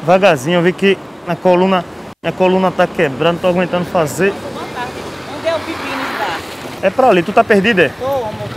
Devagarzinho, eu vi que a coluna, minha coluna tá quebrando, não tô aguentando fazer. Boa tarde. Onde é o pepino bar? É pra ali, tu tá perdido, é? Tô, amor.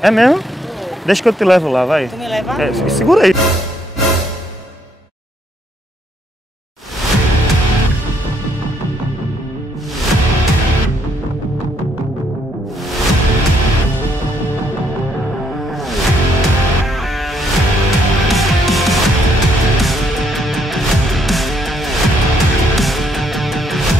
É mesmo? Tô. Deixa que eu te levo lá, vai. Tu me leva? É, segura aí.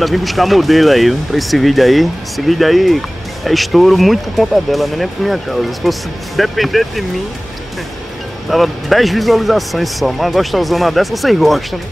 Bora vir buscar modelo aí, viu, pra esse vídeo aí. Esse vídeo aí é estouro muito por conta dela, não é nem por minha causa. Se fosse depender de mim, dava 10 visualizações só. Uma gostosona dessa vocês gostam, né?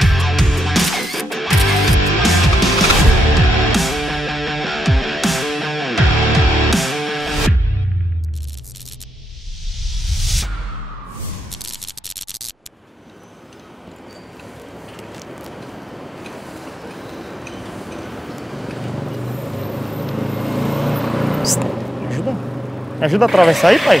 Me ajuda a atravessar aí, pai?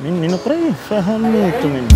Menino, pra aí, ferramenta, menino.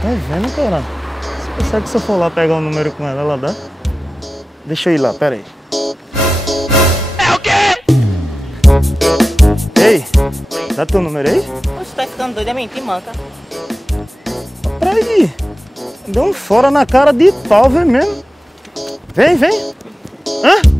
Tá vendo, cara? Você consegue se eu for lá pegar o número com ela, ela dá? Deixa eu ir lá, pera aí. É o quê? Ei, dá teu número aí? Você tá ficando doido, é mentira, manca. Peraí. Deu um fora na cara de pau, vem mesmo. Vem, vem. Hã?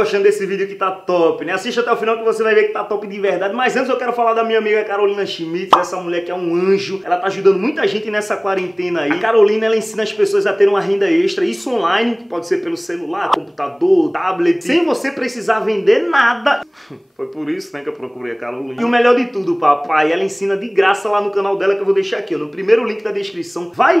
Gostando desse vídeo que tá top, né? Assista até o final que você vai ver que tá top de verdade. Mas antes eu quero falar da minha amiga Carolina Schmitz, essa mulher que é um anjo. Ela tá ajudando muita gente nessa quarentena aí. A Carolina, ela ensina as pessoas a terem uma renda extra, isso online, que pode ser pelo celular, computador, tablet, sem você precisar vender nada. Foi por isso, né, que eu procurei a Carolina. E o melhor de tudo, papai, ela ensina de graça lá no canal dela que eu vou deixar aqui, ó, no primeiro link da descrição. Vai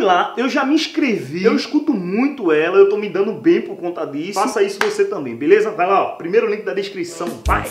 lá, eu já me inscrevi, eu escuto muito ela, eu tô me dando bem por conta disso. Faça isso você também, beleza? Vai lá, ó, primeiro link da descrição, vai!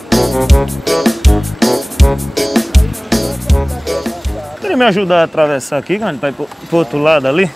Queria me ajudar a atravessar aqui, cara, pra ir pro, pro outro lado ali?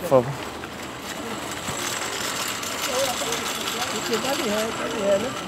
Por favor.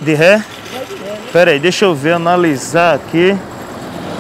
De ré? Pera aí, deixa eu ver, analisar aqui.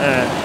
É.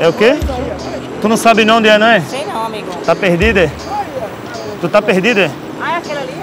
É o quê? Tu não sabe não onde é, não é? Sei amigo. Tá perdido, é? Tu tá perdido, é? Ah, é aquele ali,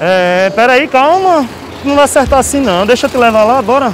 é? É, pera aí, calma. Não vai acertar assim não. Deixa eu te levar lá, bora.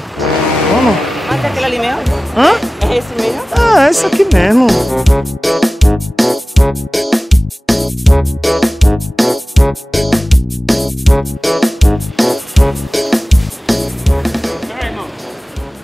Vamos. Mas é aquele ali mesmo? Hã? É esse mesmo? Ah, é isso aqui mesmo.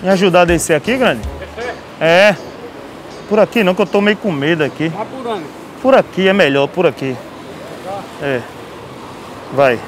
Me ajudar a descer aqui, grande? É. Por aqui não, que eu tô meio com medo aqui. Vai por onde? Por aqui é melhor, por aqui. É. Vai.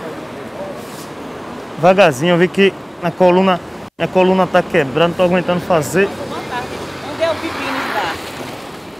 Devagarzinho, eu vi que a coluna, minha coluna tá quebrando, tô aguentando fazer. Boa tarde. Onde é o Pepinos Bar?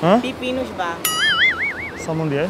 Hã? Pepinos Bar. Sabe onde é?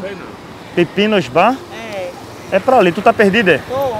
Pepinos Bar? É. É pra ali, tu tá perdido, é? Tô, amor.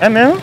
É mesmo? Tô.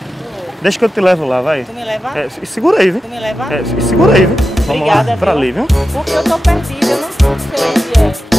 Deixa que eu te levo lá, vai. Tu me leva? É, segura aí, viu? Tu me leva? É, segura aí, viu? Vamos Obrigada, lá, pra viu? ali, viu? Porque eu tô perdida, eu não sei onde é.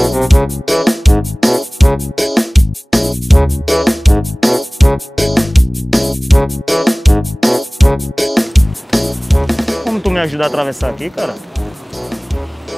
Como tu me ajudar a atravessar aqui, cara?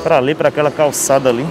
Pra ali, pra aquela calçada ali.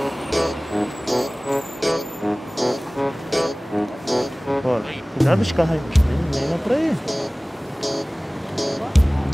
Bora. Cuidado dos carros aí. Menina, pra aí.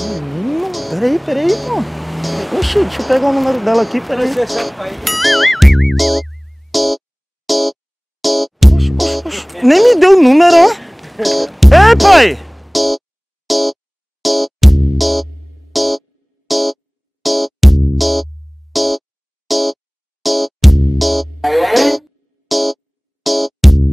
Menino, peraí, peraí, pô. Oxi, deixa eu pegar o número dela aqui, peraí. Nem me deu o número, ó. Ei, pai!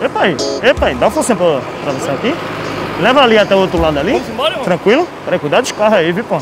Ei, pai, ei, pai, dá força pra, pra você aqui. Leva ali até o outro lado ali. Vamos embora, irmão? Tranquilo? Peraí, cuidado dos carros aí, viu, pô?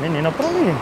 Menina pra mim.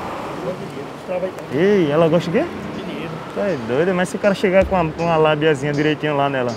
Ei, ela gosta de quê? Dinheiro. Tá é doido, mas se o cara chegar com uma, uma lábiazinha direitinho lá nela.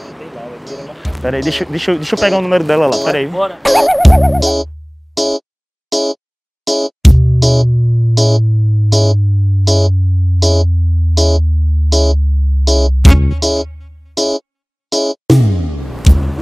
Peraí, deixa, eu- deixa, deixa eu pegar o número dela lá, peraí. Bora.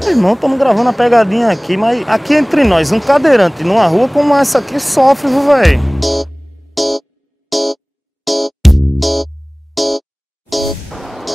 Meu irmão, estamos gravando a pegadinha aqui, mas aqui entre nós, um cadeirante numa rua como essa aqui sofre, viu,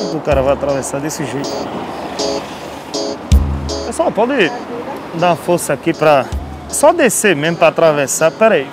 velho? O cara vai atravessar desse jeito. Pessoal, pode dar uma força aqui pra. Só descer mesmo pra atravessar. Pera aí.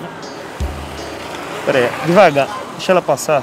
Pera aí, devagar. Deixa ela passar.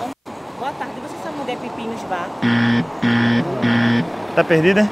Boa tarde, você sabe onde é Pepinos Bar? Tá perdida?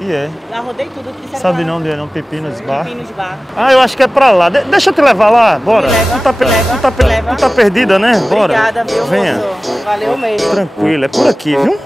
E é. Já rodei tudo. disseram Sabe que não onde é não? Pepinos Bar. Pepinos Bar. Ah, eu acho que é pra lá. De- deixa eu te levar lá, bora. Me leva, tu, tá per- leva, tu tá per- leva. tu tá perdida, né? Bora. Obrigada, viu, Venha. moço? Valeu mesmo. Tranquilo, é por aqui, viu?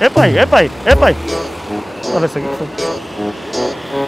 Epa aí, epa aí, epa aí. Olha isso aqui. Menina,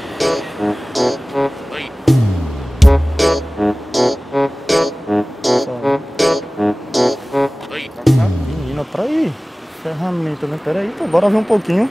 Ferramenta, né? Pera aí, pô, bora ver um pouquinho.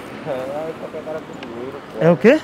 É o quê?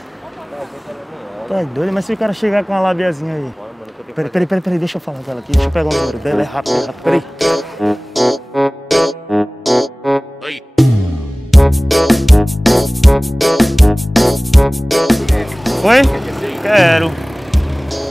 Tá doido, mas se o cara chegar com uma labiazinha aí. Peraí, peraí, peraí, peraí, deixa eu falar com ela aqui. Deixa eu pegar o número dela, é rápido, é rápido, peraí. Oi? Quero.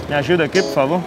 Me ajuda aqui, por favor.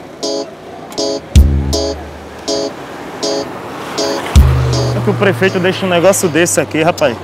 Que o prefeito deixa um negócio desse aqui, rapaz.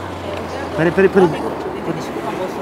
Peraí, peraí, peraí.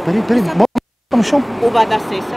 Peraí, peraí, bota no chão. O Bar da Cessa.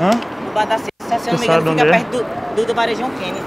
Hã? O Bar da se eu não me engano, fica é? perto do, do, do Varejão Kennedy.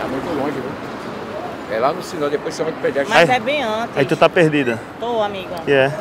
Tá muito longe, viu? É lá no sinal, depois você vai pedestre. Mas Aí- é bem antes. Aí tu tá perdida. Tô, amiga. Que é?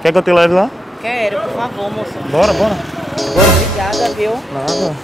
Quer que eu te leve lá? Quero, por favor, moço. Bora, bora. Obrigada, viu? Nada.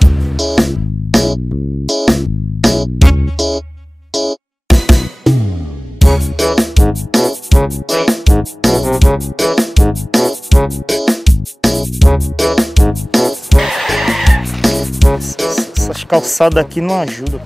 Essas calçadas aqui não ajudam.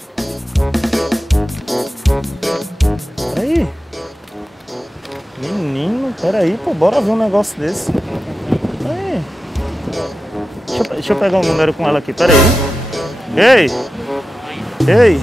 Peraí. Menino, peraí, pô, bora ver um negócio desse. Peraí. Deixa eu, deixa eu pegar um número com ela aqui, peraí. Ei! Ei!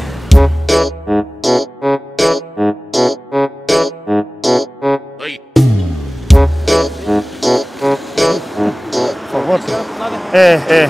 É, é.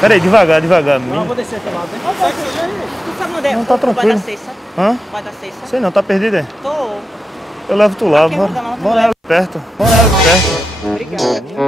Peraí, devagar, devagar. Não, vou descer aqui lá, né? Tu sabe onde é Não, tá tranquilo. da Cessa? Hã? Bar da Cessa? Sei não, tá perdido, é? Tô. Eu levo tu lá, tu Bora leva. ali perto. Bora ali perto. Obrigada,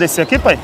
descer aqui, pai?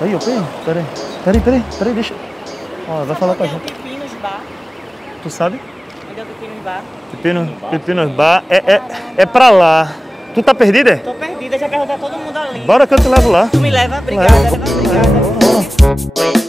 Aí, ó, peraí, peraí, peraí, peraí, peraí, deixa. Ó, vai falar com a gente. Pepinos Bar? Tu sabe? Onde é o Pepinos Bar? Pepino, Pepinos Bar é, é, é pra lá. Tu tá perdida? Tô perdida, já perguntei a todo mundo ali. Bora que eu te levo lá. Tu me leva? Obrigada, Leva. obrigada. Desculpa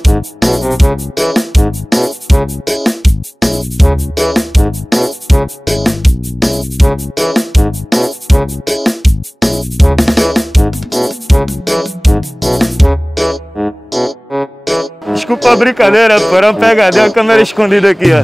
a brincadeira, pô, era uma pegadinha, a câmera escondida aqui, ó.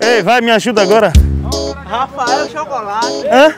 Ei, vai, me ajuda agora. Rafael Chocolate. Hã?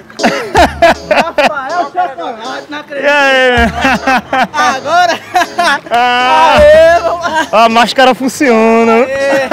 Rafael Chocolate, não E acredito. aí? Agora. Ah, Aê, a máscara funciona. Aê.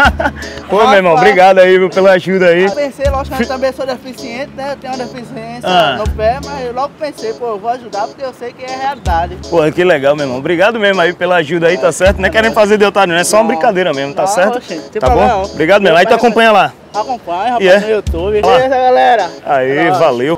Pô, meu irmão, obrigado aí viu, pela ajuda aí. Eu pensei, logicamente, também sou deficiente, né? Eu tenho uma deficiência Ah. no pé, mas eu logo pensei, pô, eu vou ajudar porque eu sei que é realidade. Pô, que legal, meu irmão. Obrigado mesmo aí pela ajuda aí, tá certo? Não é querendo fazer de otário, não. É só uma brincadeira mesmo, tá Não, certo? Tá problema bom? não. Obrigado mesmo. Aí tu acompanha lá. Acompanhe, rapaz, E é? no YouTube. Beleza, galera? Aí, valeu.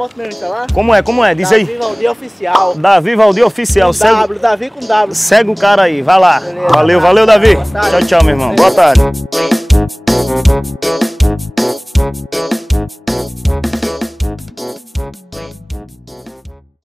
Como é? Como é? Diz aí. Davi Valdir Oficial. Davi Valdir Oficial. Segue, W, Davi com W. segue o cara aí. Vai lá. Beleza. Valeu, valeu, Davi. Tchau, tchau, meu irmão. Boa tarde.